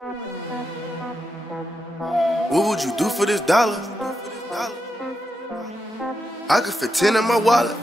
What would you do for this dollar? I could fit 10 in my wallet.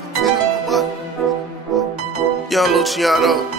Yung Luciano,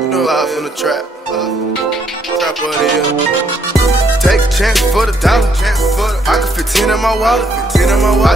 you know live from the trap. Trap of. Take a chance for the dollar. I could fit 10 in my wallet. I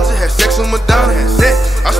just had sex with Madonna. I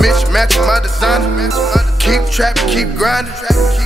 Mitch matching my designer. Keep trapping, keep grinding.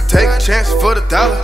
Take a chance for the dollar.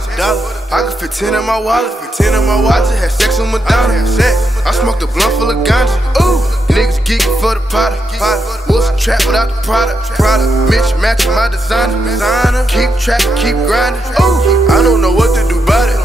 I could fit 10 in my wallet. I just had sex with Madonna. I smoked a blunt full of ganja. Ooh, niggas geeking for the. What's a trap without the product? Mitch matching my designer. Keep trapping, keep grinding. Ooh, I don't know what to do about it.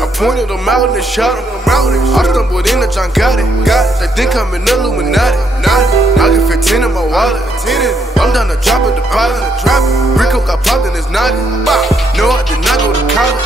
I pointed them out and shot them. I stumbled in the John got it. They think I'm an Illuminati. I'm done to drop a deposit. Rico got popped in his noggin. No, I did not go to college.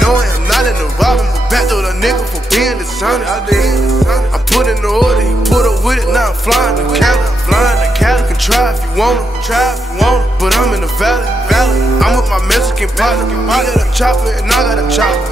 No, I am not in the robbing. But back to the nigga for being dishonest. I put in the order, he put up with it. Now I'm flying to Cali. Flying to Cali. You can try if you want it. Try if you want it. But I'm in the valley. valley. I'm with my Mexican partner. He got a chopper and I got a chopper.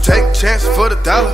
Take chances for the dollar.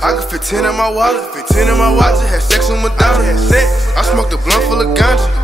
I fit 10 in my wallet. Fit 10 in my wallet. I had sex with Madonna. I smoked a blunt full of ganja.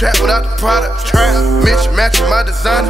Trap without the product? Mitch matching my designer.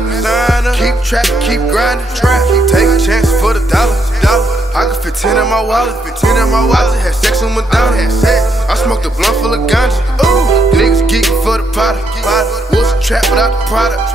Keep trapping, keep grinding. Take chances for the dollar. I can fit 10 in my wallet. Fit 10 in my wallet. Had sex with Madonna. I smoked a blunt full of ganja. Ooh, niggas geeking for the pot. What's a trap without the product?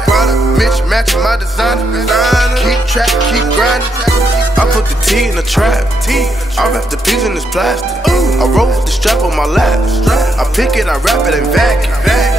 Mitch matching my designer. Keep trapping, keep grinding. I put the T in the trap. I wrap the piece in this plastic. I roll with the strap on my lap. I pick it, I wrap it and vacuum.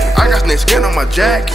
I skin on my jacket.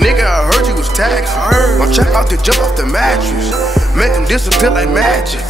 Nigga, I heard you was taxing. My check out to jump off the mattress. Make them disappear like magic.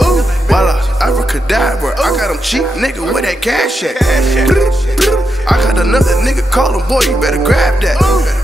While I abracadabra, I got them cheap nigga with that cash at. I got another nigga callin', boy, you better grab that.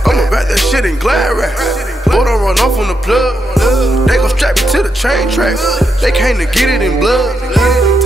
I'ma wrap that shit in glad wrap. Boy, don't run off on the plug. They gon' strap me to the train tracks. They came to get it in blood.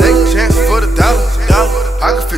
Take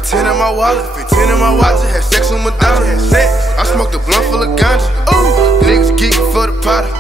10 in my wallet, 10 in my watch. I had sex on Madonna. I, had sex. I smoked a blunt full of ganja. Ooh, niggas geeking for the powder.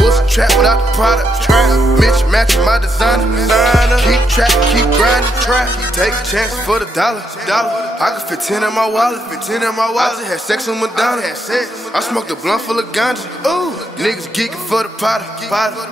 Was a trap without the product. Trap, Mitch matching my designer. designer. Keep track, keep grinding. Trap, take a chance for the dollar. Dollar. I fit 10 in my wallet, 10 in my watch. I had sex on Madonna. I, had sex. I smoked a blunt full of ganja. Ooh niggas geeking for the product.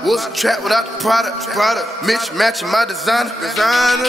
What's a trap without the product? Mitch matching my designer.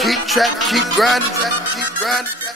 Keep trapping, keep grinding. Keep grinding.